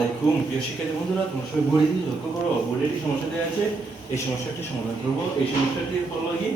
আলাইকুম। প্রিয় শিক্ষার্থী বন্ধুরা, তোমরা সবাই বোর্ডে লক্ষ্য করো বোর্ডে একটি সমস্যা দেওয়া আছে। এই সমস্যাটি সমাধান করব। এই সমস্যাটি হলো গিয়ে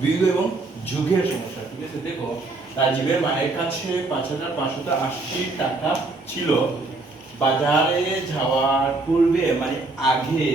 বিয়োগ এবং যুগের সমস্যা, ঠিক আছে? দেখো রাজীবের মায়ের কাছে পাঁচ হাজার পাঁচশো আশি টাকা ছিল। বাজারে যাওয়ার পূর্বে মানে আগে,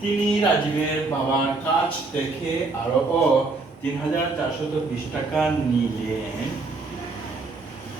তিনি রাজীবের বাবার কাছ থেকে আরও তিন হাজার চারশত বিশ টাকা নিলেন।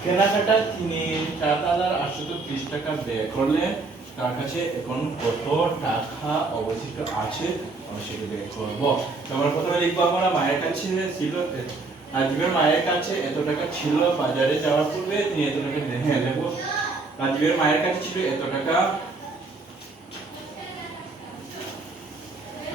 কেনাকাটা তিনি চার হাজার আটশো ত্রিশ টাকা ব্যয় করলেন তার কাছে এখন কত টাকা অবশিষ্ট আছে আমি সেটা বের করব। আমরা প্রথমে লিখব আমরা মায়ের কাছে ছিল, রাজীবের মায়ের কাছে এত টাকা ছিল বাজারে যাওয়ার পূর্বে? তিনি এত টাকা নিলেন হ্যাঁ রাজীবের মায়ের কাছে ছিল এত টাকা।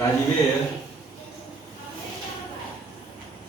রাজীবের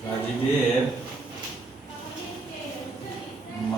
রাজীবের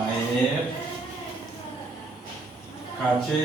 মায়ের কাছে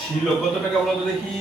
ছিল কত টাকা বলো তো দেখি?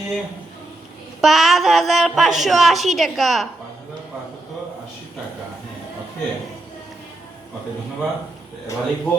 পাঁচ হাজার পাঁচশো আশি টাকা। পাঁচ হাজার পাঁচশত আশি টাকা হ্যাঁ ওকে। ওকে ধন্যবাদ। এবার লিখব।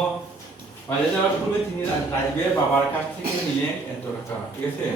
বাজারে যাওয়ার পূর্বে তিনি রাজীবের বাবার কাছ থেকে নিলেন এত টাকা ঠিক আছে?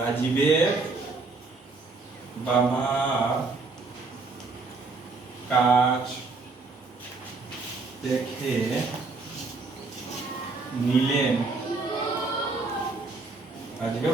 রাজীবের বাবার কাছ দেখে নিলেন।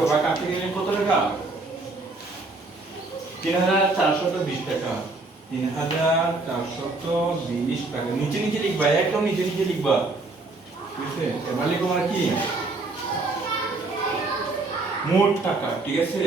বাবার কাছ থেকে নিলেন? কত টাকা? তিন হাজার চারশত বিশ টাকা। তিন হাজার চারশত বিশ টাকা। নিচে নিচে লিখবা, একদম নিচে নিচে লিখবা। ঠিক আছে? এবার লিখব আমরা কি? মোট টাকা, ঠিক আছে?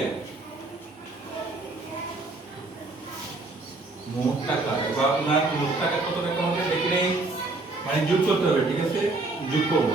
মোট টাকা। এবার আপনার মোট টাকা কত টাকা হবে দেখে নেই? মানে যোগ করতে হবে, ঠিক আছে? যোগ করব।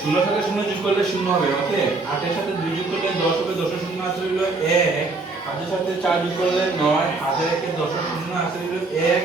শূন্য সাথে শূন্য যোগ করলে শূন্য হবে, ওকে? আটের সাথে দুই যোগ করলে দশ হবে, দশের শূন্য আছে হইল এক। পাঁচের সাথে চার যোগ করলে নয় হাতে রেখে দশের শূন্য আছে হইল এক।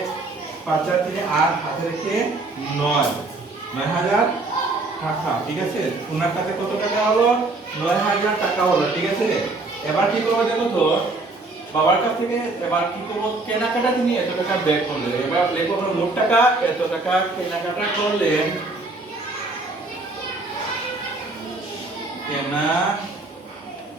পাঁচ, চার থেকে আট হাতে রেখে নয়। নয় হাজার টাকা, ঠিক আছে? ওনার কাছে কত টাকা হলো? নয় হাজার টাকা হলো, ঠিক আছে? এবার কি করব দেখো তো? বাবার কাছ থেকে এবার কি করব? কেনাকাটা তিনি এত টাকা ব্যয় করলেন। এবার লেখো মোট টাকা এত টাকা কেনাকাটা করলেন। কেনা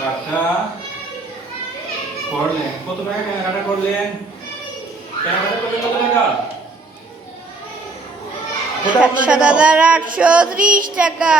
টাকা করলেন। কত টাকা কেনাকাটা করলেন? কেনাকাটা করলেন কত টাকা? সাত হাজার আটশো ত্রিশ টাকা।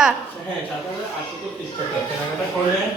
হ্যাঁ সাত হাজার আটশো ত্রিশ টাকা। কেনাকাটা করলেন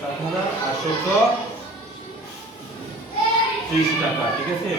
সাত হাজার আটশো ত্রিশ টাকা ঠিক আছে?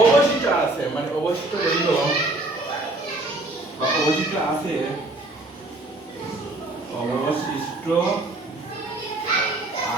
অবশিষ্ট আছে মানে অবশিষ্ট রইল অবশিষ্ট আছে। অবশিষ্ট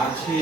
আছে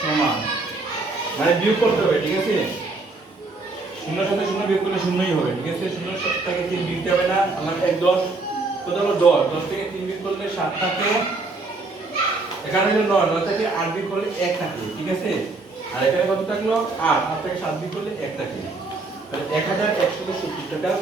সমান। মানে বিয়োগ করতে হবে ঠিক আছে? শূন্য সাথে শূন্য বিয়োগ করলে শূন্যই হবে ঠিক আছে? শূন্য সাত থেকে তিন বিয়োগ যাবে না আমার এক দশ কত হলো দশ? দশ থেকে তিন বিয়োগ করলে সাত থাকে এখানে হলো নয় নয় থেকে আট বিয়োগ করলে এক থাকে ঠিক আছে? আর এখানে কত থাকল? আট আট থেকে সাত বিয়োগ করলে এক থাকে। তাহলে এক হাজার একশো সত্তর টাকা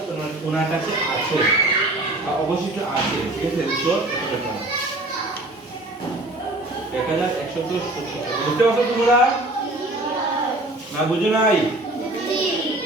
ওনার- কাছে আছে অবশিষ্ট আছে ঠিক আছে? তো টাকা। এক হাজার একশো সত্তর টাকা। বুঝতে পারছ তোমরা? না বুঝো নাই?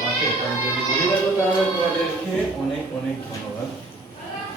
ওকে তাহলে যদি বুঝে থাকো তাহলে তোমাদেরকে অনেক অনেক ধন্যবাদ।